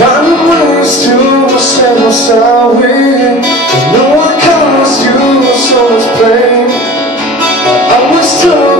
Find a ways to set myself in No one comes caused you so much pain I was told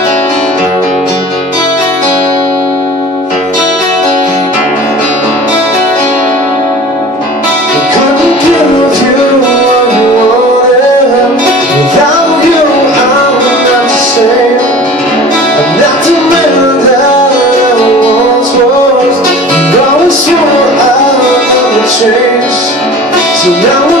So now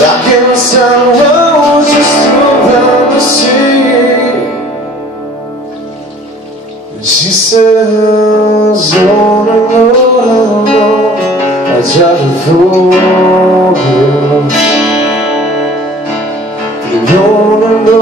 Rocking sun roses around the And she said, I try to fool you. No, no, no,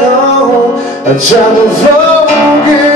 no I tried to fool you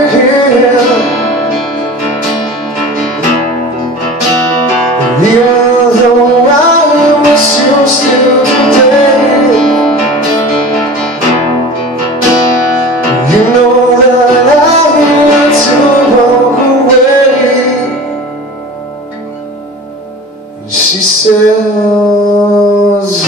She sails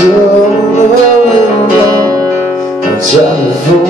alone and travel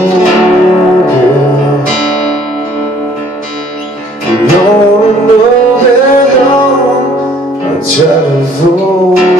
and on and on and on and travel